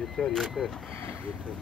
Yeter yeter. Yeter.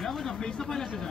Ne yapacağım? Face'te paylaşacağım.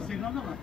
Instagram'da mı?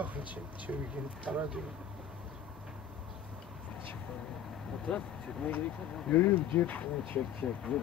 Bunu yakın çek. Çevikin aracı. Fotoğraf çekmeye gerek yok. Yürü gir. Çek çek. Vur.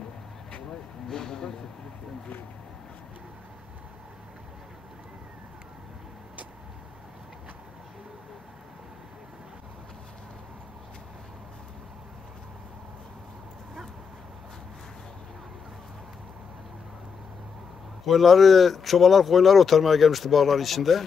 Koyunları, çobanlar koyunları otarmaya gelmişti bağların içinde.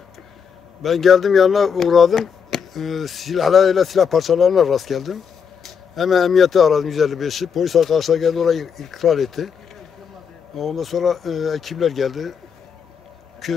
Ben geldim yanına uğradım. Ee, silahlarıyla silah parçalarına rast geldim. Hemen emniyeti aradım 155'i. Polis arkadaşlar geldi orayı ikrar etti. Ondan sonra e, ekipler geldi.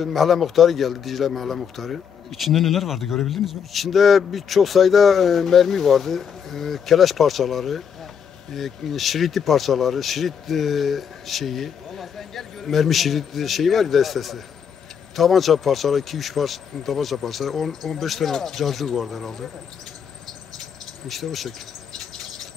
Mahalle muhtarı geldi, Dicle mahalle muhtarı. İçinde neler vardı görebildiniz mi? İçinde birçok sayıda e, mermi vardı. E, keleş parçaları, e, şiriti parçaları, şirit e, şeyi, mermi şirit şeyi var ya destesi. Tabanca parçaları, 2-3 parça, tabanca parçaları, 10, 15 tane cazur vardı herhalde. İşte o şekilde.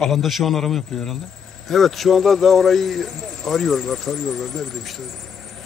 Alanda şu an arama yapıyor herhalde. Evet şu anda da orayı arıyorlar, tarıyorlar ne bileyim işte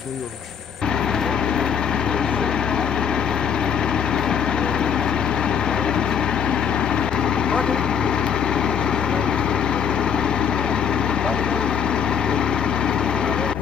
soruyorlar.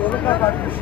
Yolu kapatmış.